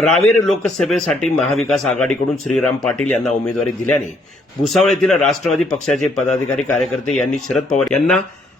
रावेर लोकसभेसाठी महाविकास आघाडीकडून श्रीराम पाटील यांना उमेदवारी दिल्याने भुसावळ येथील राष्ट्रवादी पक्षाचे पदाधिकारी कार्यकर्ते यांनी शरद पवार यांना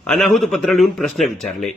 अनाहूत पत्र लिहून प्रश्न विचारले.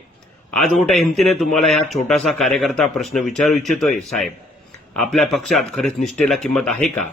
आज मोठ्या हिमतीने तुम्हाला हा छोटासा कार्यकर्ता प्रश्न विचारू इच्छितोय साहेब. आपल्या पक्षात खरंच निष्ठेला किंमत आहे का?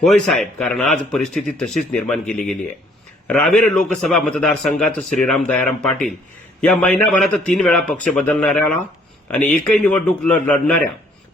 होय साहेब कारण आज परिस्थिती तशीच निर्माण केली गेली आहे. रावेर लोकसभा मतदारसंघात श्रीराम दयाराम पाटील या महिनाभरात तीन वेळा पक्ष बदलणाऱ्याला आणि एकही निवडणूक ल- लढणाऱ्या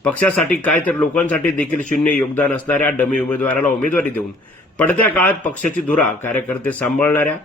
पक्षासाठी काय तर लोकांसाठी देखील शून्य योगदान असणाऱ्या डमी उमेदवाराला उमेदवारी देऊन पडत्या काळात पक्षाची धुरा कार्यकर्ते सांभाळणाऱ्या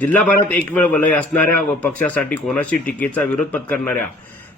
जिल्हाभरात एक वेळ वलय असणाऱ्या व पक्षासाठी कोणाशी टीकेचा विरोध पत्करणाऱ्या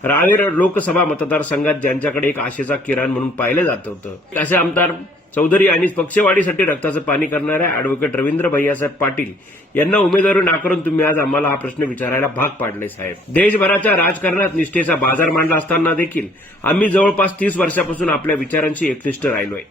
रावेर लोकसभा मतदारसंघात ज्यांच्याकडे एक आशेचा किरण म्हणून पाहिलं जात होतं असे आमदार चौधरी आणि पक्षवाढीसाठी रक्ताचं पाणी करणाऱ्या अॅडव्होकेट रवींद्र भैयासाहेब पाटील यांना उमेदवारी नाकारून तुम्ही आज आम्हाला हा प्रश्न विचारायला भाग पाडले साहेब. देशभराच्या राजकारणात निष्ठेचा बाजार मांडला असताना देखील आम्ही जवळपास तीस वर्षापासून आपल्या विचारांशी एकनिष्ठ राहिलोय.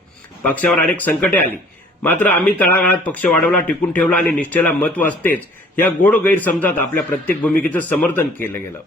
पक्षावर अनेक संकटे आली. मात्र आम्ही तळागाळात पक्ष वाढवला टिकून ठेवला आणि निष्ठेला महत्त्व असतेच या गोड गैरसमजात आपल्या प्रत्येक भूमिकेचं समर्थन केलं गेलं.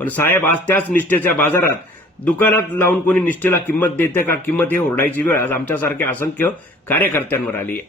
पण साहेब आज त्याच निष्ठेच्या बाजारात दुकानात लावून कोणी निष्ठेला किंमत देते का? किंमत हे ओरडायची वेळ आज आमच्यासारख्या असंख्य कार्यकर्त्यांवर आली आहे.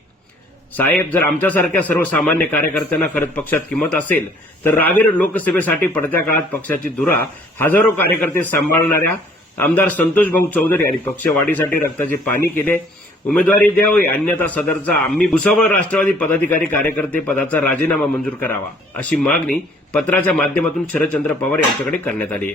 साहेब जर आमच्यासारख्या सर्वसामान्य कार्यकर्त्यांना खरंच पक्षात किंमत असेल तर रावेर लोकसभेसाठी पडत्या काळात पक्षाची धुरा हजारो कार्यकर्ते सांभाळणाऱ्या आमदार संतोष भाऊ चौधरी यांनी पक्षवाढीसाठी रक्ताचे पाणी केले. उमेदवारी द्यावी अन्यथा सदरचा आम्ही भुसावळ राष्ट्रवादी पदाधिकारी कार्यकर्ते पदाचा राजीनामा मंजूर करावा अशी मागणी पत्राच्या माध्यमातून शरदचंद्र पवार यांच्याकडे करण्यात आली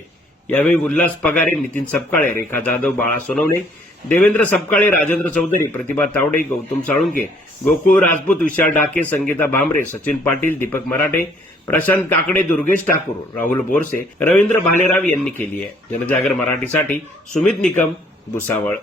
यावेळी उल्हास पगारे नितीन सपकाळे रेखा जाधव बाळा सोनवणे देवेंद्र सपकाळे राजेंद्र चौधरी प्रतिभा तावडे गौतम साळुंके गोकुळ राजपूत विशाल डाके संगीता भांबरे सचिन पाटील दीपक मराठे प्रशांत काकडे दुर्गेश ठाकूर राहुल बोरसे रवींद्र भालेराव यांनी केली आहे. जनजागर मराठीसाठी सुमित निकम भुसावळ.